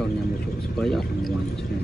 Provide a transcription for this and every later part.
going down the short square, I don't know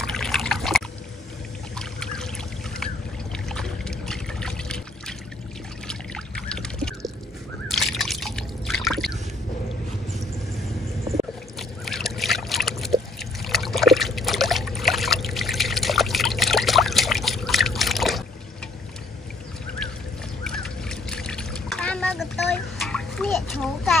ហូកា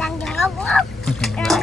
ឡើងយ៉ាងងប់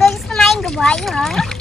ឡើងស្មៃក្បាយហ្នឹង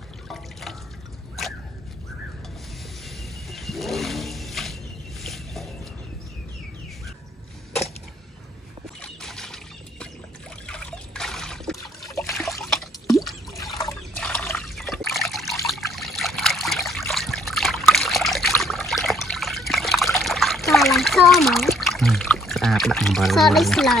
សហ្មងស្អាតដាក់អំបិលសដូចស្លៃ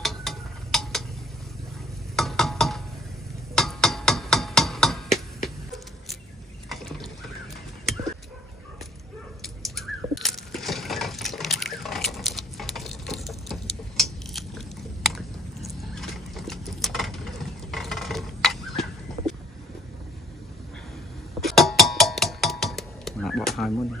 luôn này.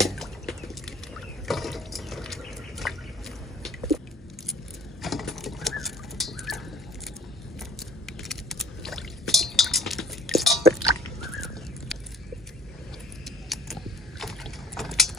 Yeah.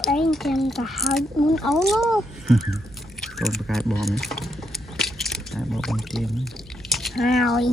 Đấy, chèm cả hai muốn ấu luôn Con cái bò nữa Cái bò bằng tiền Hai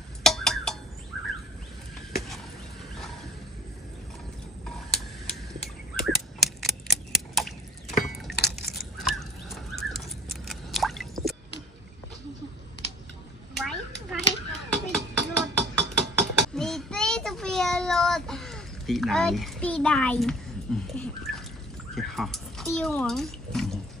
嗯。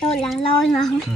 tôi làng lôi mà không? Ừ,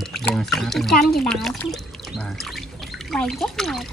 đây là thì đại chứ Bà Bày chết rồi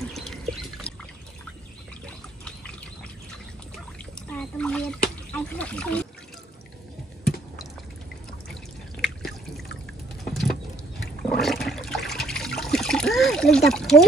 Bà tâm viên Anh cũng không Đừng đập hú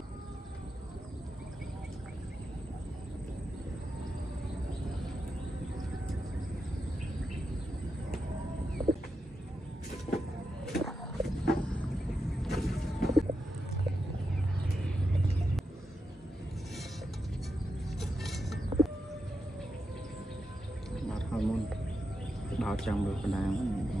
ចង់ដូចបណ្ដាម៉ៅឲ្យទឹ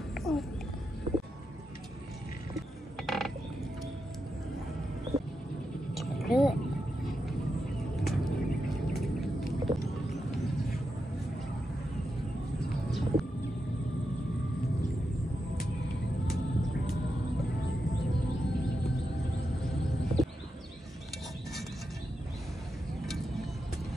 កអត់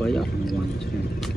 បីអត់រង្វាន់ឆ្នាំចូលទ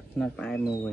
ឹកស្និតផ្អែមមួយ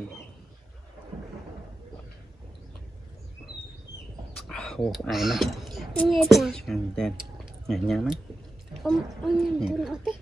អូផ្អែមណាស់ញ៉ែតាឆ្ងាញ់មែនតើញ៉ាំញ៉ាំណាអ៊ំអ៊ំញ៉ាំខ្លួនអត់ទេស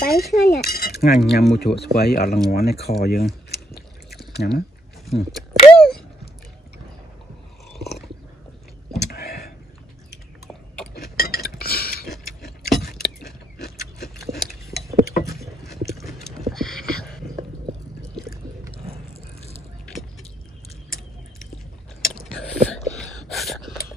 ្បៃឆ្ងាញ់ណាស់ញ៉ាំមួយជ្រក់ស្បៃអត់ល្ងន់ទេខយើងញ៉ាំណា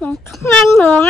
không ăn được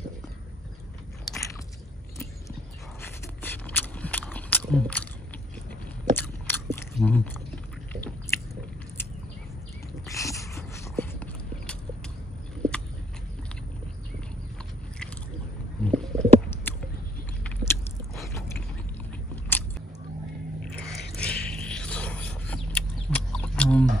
Um.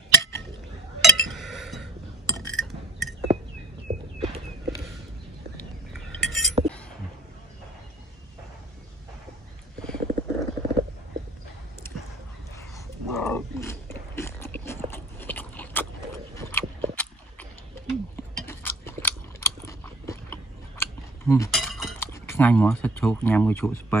ឆ្ងាញ់ហ្មងសាច់ជ្រូកញ៉ាំមួយជ្រូកស្ពៃ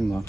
干什么？